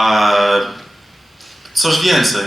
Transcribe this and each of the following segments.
A coś więcej.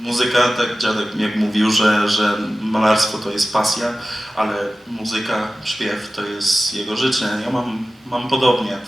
Muzyka, tak dziadek jak mówił, że, że malarstwo to jest pasja, ale muzyka, śpiew to jest jego życie. Ja mam, mam podobnie.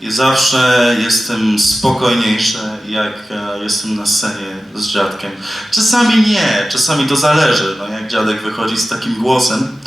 I zawsze jestem spokojniejszy, jak e, jestem na scenie z dziadkiem. Czasami nie, czasami to zależy. No, jak dziadek wychodzi z takim głosem,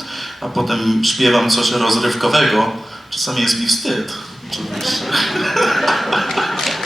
a potem śpiewam coś rozrywkowego, czasami jest mi wstyd. Oczywiście.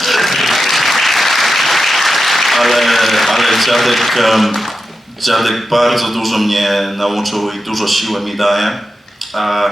ale, ale dziadek, dziadek bardzo dużo mnie nauczył i dużo siły mi daje. A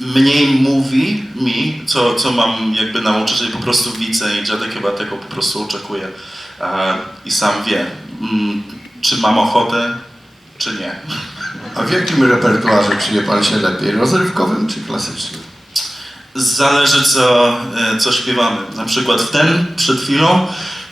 mniej mówi mi, co, co mam jakby nauczyć, i po prostu widzę i dziadek chyba tego po prostu oczekuje. A, I sam wie, mm, czy mam ochotę, czy nie. A w jakim repertuarze czuje Pan się lepiej? Rozrywkowym czy klasycznym? Zależy co, e, co śpiewamy. Na przykład w ten przed chwilą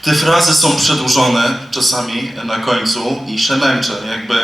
te frazy są przedłużone czasami na końcu i się męczę, jakby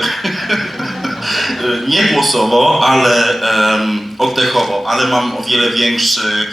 nie głosowo, ale em, oddechowo, ale mam o wiele większy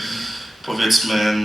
powiedzmy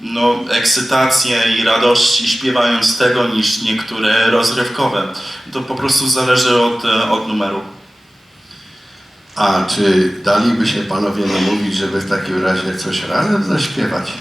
no, ekscytację i radości śpiewając tego niż niektóre rozrywkowe. To po prostu zależy od, e, od numeru. A czy daliby się Panowie namówić, żeby w takim razie coś razem zaśpiewać?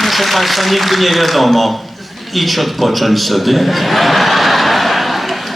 Proszę Państwa, nigdy nie wiadomo. Idź odpocząć sobie.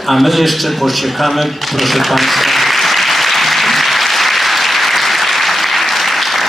A my jeszcze poczekamy, proszę Państwa.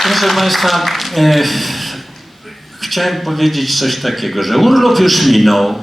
Proszę Państwa, e, chciałem powiedzieć coś takiego, że urlop już minął,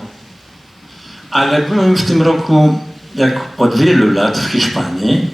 ale byłem w tym roku, jak od wielu lat w Hiszpanii.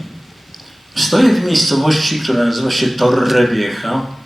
Stoję w miejscowości, która nazywa się Torrevieja.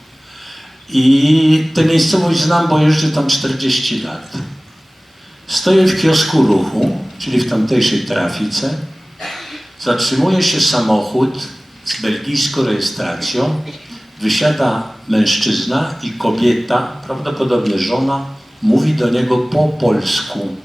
I tę miejscowość znam, bo jeżdżę tam 40 lat. Stoję w kiosku ruchu, czyli w tamtejszej trafice. Zatrzymuje się samochód z belgijską rejestracją. Wysiada mężczyzna i kobieta, prawdopodobnie żona, mówi do niego po polsku.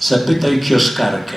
Zapytaj kioskarkę.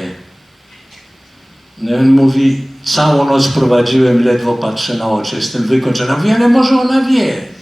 No on mówi, całą noc prowadziłem, ledwo patrzę na oczy, jestem wykończony. Mówi, ale może ona wie.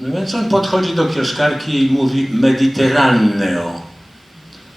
No więc on podchodzi do kioskarki i mówi Mediterraneo.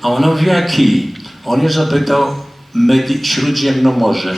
A ona mówi jaki? On je zapytał Medi- Śródziemnomorze.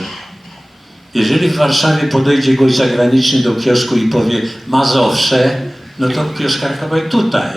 Jeżeli w Warszawie podejdzie gość zagraniczny do kiosku i powie Mazowsze, no to kioskarka powie tutaj.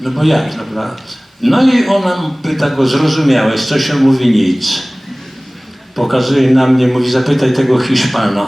No bo jak? No, prawda? no i ona pyta go, zrozumiałeś, co się mówi nic. Pokazuje na mnie, mówi zapytaj tego Hiszpana.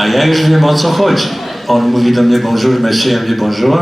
A ja już wiem o co chodzi. On mówi do mnie bonjour, monsieur, mówię bonjour.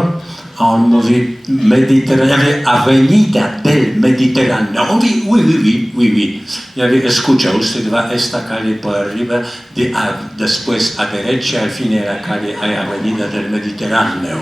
A on mówi Mediterráneo. Ja mówię Avenida del Mediterráneo. On mówi oui, oui, oui, oui, oui. Ja mówię escucha, usted va esta calle por arriba, de, a, después a derecha, al fin la calle hay Avenida del Mediterráneo.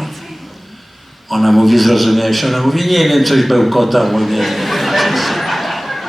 Ona mówi, zrozumiałeś? Ona mówi, nie wiem, coś bełkota, mówię, nie wiem.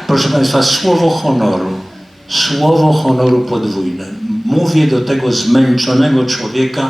Proszę Państwa, słowo honoru, słowo honoru podwójne. Mówię do tego zmęczonego człowieka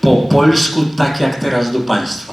po polsku, tak jak teraz do Państwa.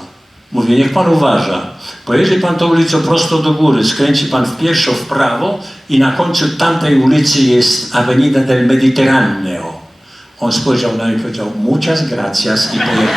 Mówię, niech Pan uważa. Pojedzie Pan tą ulicą prosto do góry, skręci Pan w pierwszą w prawo i na końcu tamtej ulicy jest Avenida del Mediterráneo. On spojrzał na mnie i powiedział, muchas gracias i pojechał.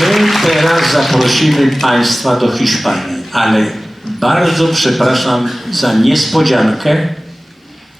My teraz zaprosimy Państwa do Hiszpanii, ale bardzo przepraszam za niespodziankę,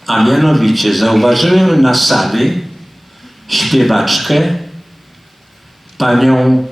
a mianowicie zauważyłem na sali śpiewaczkę panią